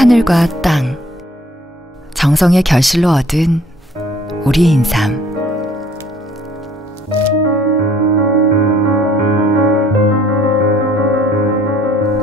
하늘과 땅, 정성의 결실로 얻은 우리 인삼.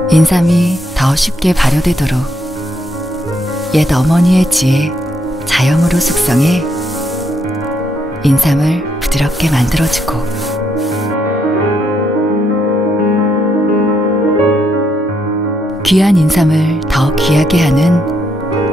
인삼이 더 쉽게 발효되도록 옛 어머니의 지혜, 자염으로 숙성해 인삼을 부드럽게 만들어주고 귀한 인삼을 더 귀하게 하는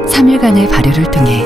3일간의 발효를 통해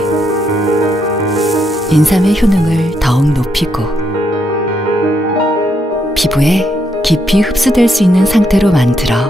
인삼의 효능을 더욱 높이고 피부에 깊이 흡수될 수 있는 상태로 만들어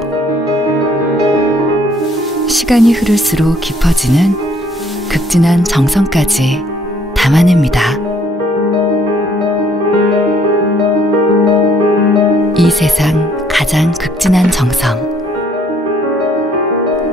시간이 흐를수록 깊어지는 극진한 정성까지 담아냅니다. 이 세상 가장 극진한 정성.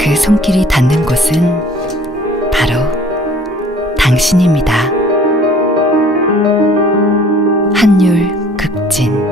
그 손길이 닿는 곳은 바로 당신입니다. 한율 극진.